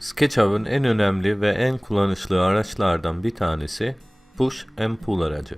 SketchUp'ın en önemli ve en kullanışlı araçlardan bir tanesi Push and Pull aracı.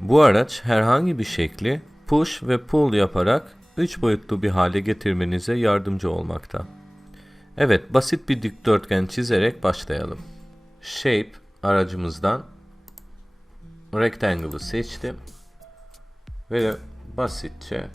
Bu araç herhangi bir şekli push ve pull yaparak 3 boyutlu bir hale getirmenize yardımcı olmakta. Evet, basit bir dikdörtgen çizerek başlayalım. Shape aracımızdan Rectangle'ı seçtim ve basitçe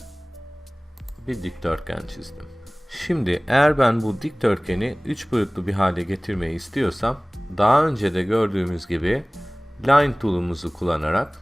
bir dikdörtgen çizdim. Şimdi eğer ben bu dikdörtgeni 3 boyutlu bir hale getirmeyi istiyorsam daha önce de gördüğümüz gibi line tool'umuzu kullanarak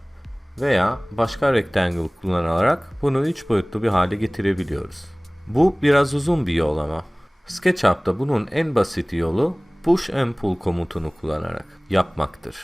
veya başka rectangle kullanarak bunu 3 boyutlu bir hale getirebiliyoruz. Bu biraz uzun bir yol ama. SketchUp'ta bunun en basit yolu push and pull komutunu kullanarak yapmaktır.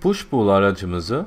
Push pull aracımızı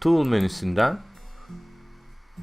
tool menüsünden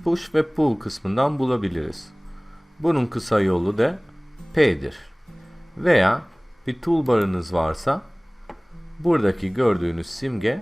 push ve pull kısmından bulabiliriz. Bunun kısa yolu da P'dir. Veya bir toolbarınız varsa buradaki gördüğünüz simge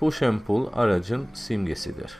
Push and Pull aracın simgesidir.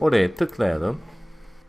Oraya tıklayalım.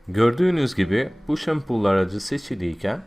Gördüğünüz gibi Push and Pull aracı seçiliyken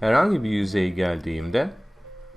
herhangi bir yüzey geldiğimde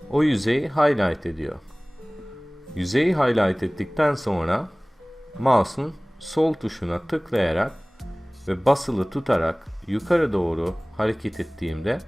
o yüzeyi highlight ediyor. Yüzeyi highlight ettikten sonra mouse'un sol tuşuna tıklayarak ve basılı tutarak yukarı doğru hareket ettiğimde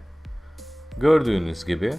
gördüğünüz gibi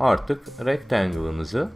artık rectangle'ımızı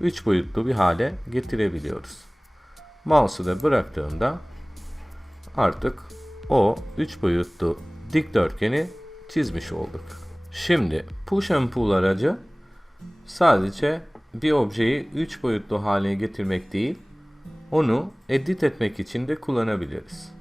3 boyutlu bir hale getirebiliyoruz. Mouse'u da bıraktığımda artık o 3 boyutlu dikdörtgeni çizmiş olduk. Şimdi push and pull aracı sadece bir objeyi 3 boyutlu hale getirmek değil, onu edit etmek için de kullanabiliriz.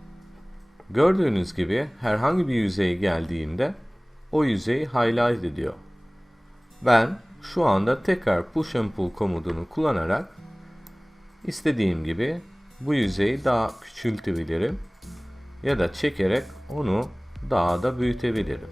Gördüğünüz gibi herhangi bir yüzey geldiğinde o yüzeyi highlight ediyor. Ben şu anda tekrar push and pull komutunu kullanarak istediğim gibi bu yüzeyi daha küçültebilirim ya da çekerek onu daha da büyütebilirim.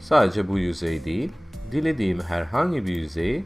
Sadece bu yüzey değil, dilediğim herhangi bir yüzeyi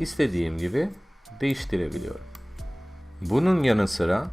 istediğim gibi değiştirebiliyorum. Bunun yanı sıra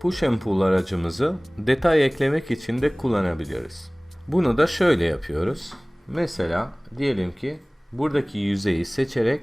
push and aracımızı detay eklemek için de kullanabiliyoruz. Bunu da şöyle yapıyoruz. Mesela diyelim ki buradaki yüzeyi seçerek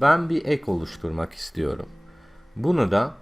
ben bir ek oluşturmak istiyorum. Bunu da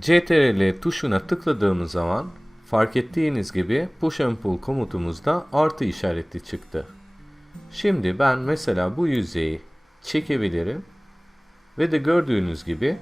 CTRL tuşuna tıkladığımız zaman fark ettiğiniz gibi push and pull komutumuzda artı işareti çıktı. Şimdi ben mesela bu yüzeyi çekebilirim ve de gördüğünüz gibi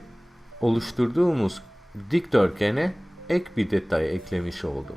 oluşturduğumuz dikdörtgene ek bir detay eklemiş oldum.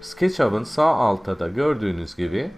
SketchUp'ın sağ altta da gördüğünüz gibi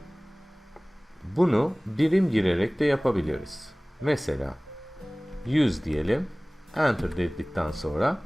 bunu birim girerek de yapabiliriz. Mesela 100 diyelim. Enter dedikten sonra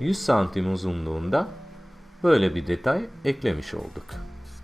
100 santim uzunluğunda böyle bir detay eklemiş olduk.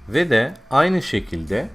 Ve de aynı şekilde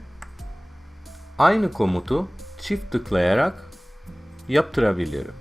aynı komutu çift tıklayarak yaptırabilirim.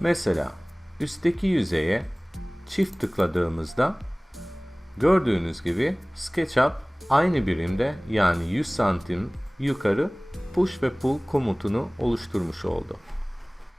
Mesela üstteki yüzeye çift tıkladığımızda gördüğünüz gibi SketchUp aynı birimde yani 100 santim yukarı push ve pull komutunu oluşturmuş oldu.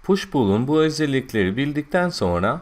Push pull'un bu özellikleri bildikten sonra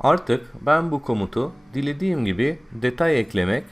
artık ben bu komutu dilediğim gibi detay eklemek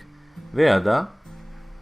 veya da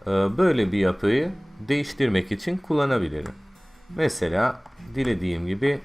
e, böyle bir yapıyı değiştirmek için kullanabilirim. Mesela dilediğim gibi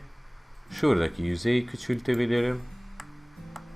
şuradaki yüzeyi küçültebilirim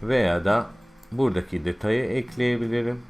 veya da buradaki detayı ekleyebilirim.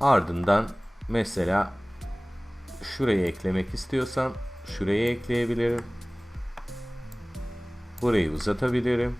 Ardından mesela şurayı eklemek istiyorsam şurayı ekleyebilirim. Burayı uzatabilirim.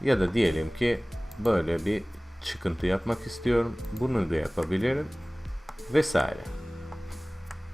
Ya da diyelim ki böyle bir çıkıntı yapmak istiyorum. Bunu da yapabilirim. Vesaire.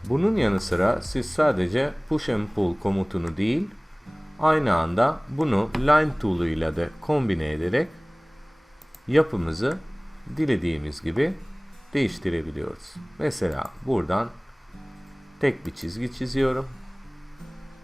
Bunun yanı sıra siz sadece push and pull komutunu değil, aynı anda bunu line tool ile de kombine ederek yapımızı dilediğimiz gibi değiştirebiliyoruz. Mesela buradan tek bir çizgi çiziyorum.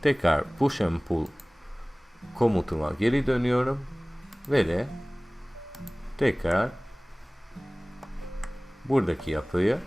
Tekrar push and pull komutuma geri dönüyorum ve de tekrar buradaki yapıyı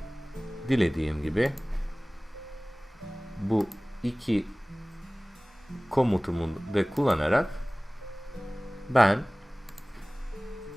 dilediğim gibi bu iki komutumu da kullanarak ben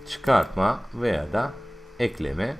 çıkartma veya da ekleme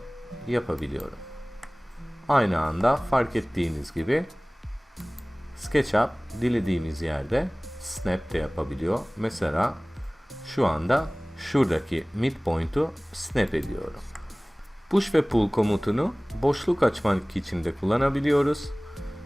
yapabiliyorum. aynı anda fark ettiğiniz gibi SketchUp dilediğimiz yerde snap de yapabiliyor. Mesela şu anda şuradaki midpoint'u snap ediyorum. Push ve pull komutunu boşluk açmak için de kullanabiliyoruz.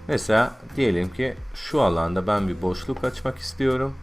Mesela diyelim ki şu alanda ben bir boşluk açmak istiyorum.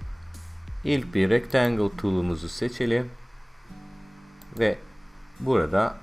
İlk bir rectangle tool'umuzu seçelim. Ve burada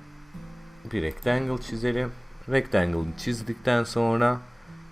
bir rectangle çizelim. Rectangle'ı çizdikten sonra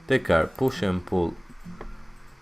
tekrar push and pull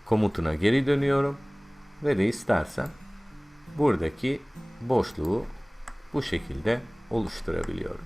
komutuna geri dönüyorum. Ve de istersen buradaki boşluğu bu şekilde oluşturabiliyorum.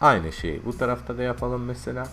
Aynı şeyi bu tarafta da yapalım mesela.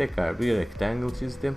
Tekrar bir rectangle çizdim.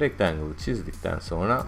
Rectangle'ı çizdikten sonra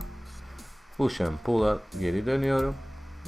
push and pull'a geri dönüyorum.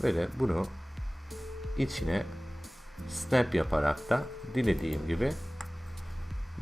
Ve de bunu içine snap yaparak da dilediğim gibi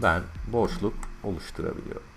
ben boşluk oluşturabiliyorum.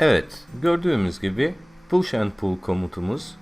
Evet, gördüğümüz gibi push and pull komutumuz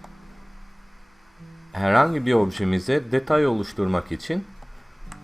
herhangi bir objemize detay oluşturmak için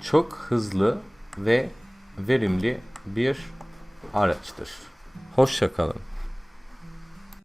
çok hızlı ve verimli bir araçtır. Hoşçakalın.